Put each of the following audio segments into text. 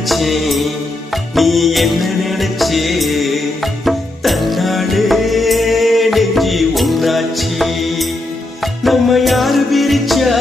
நினைச்சே நீ என்ன நினைச்சே? தன்னாலே நெஞ்சி ஒன்றாச்சி நம்ம யாரு பிரிச்சா?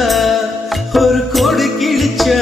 ஒரு கோடு கிழிச்சா?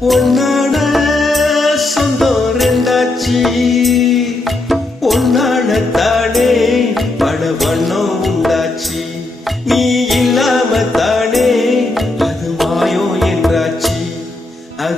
ஒன்னான சொந்தம் ரெண்டாச்சி.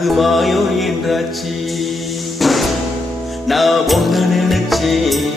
ஆகுமாயோ என்றாச்சி. நான் ஒன்ன நினைச்சேன்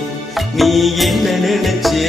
நீ என்ன நினைச்சே?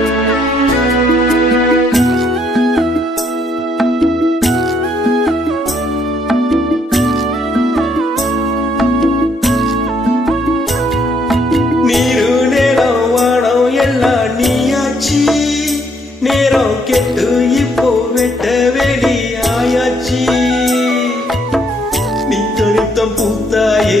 முத்தம் பூத்தாயே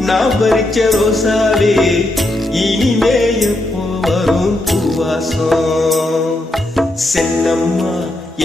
நான் பறிச்ச ரோசாவே இனிமே எப்போ வரும் பூவாசம்? செல்லம்மா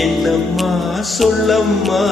என்னம்மா சொல்லம்மா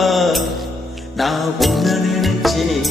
நான் உன்ன நினைச்சேன்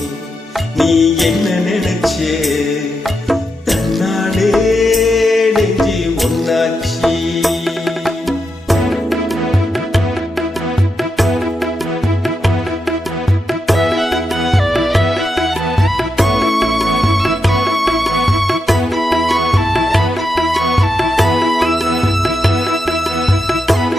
நீ என்ன நினைச்சே?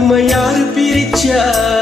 മയാർ യാർ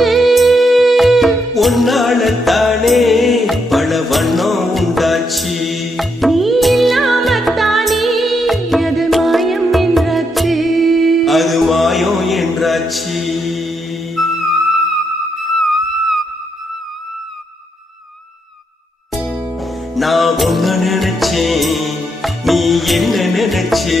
நான் ஒன்ன நினைச்சேன். நீ என்ன நினைச்சே?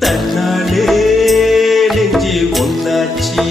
தன்னாலே நெஞ்சு ஒன்னாச்சு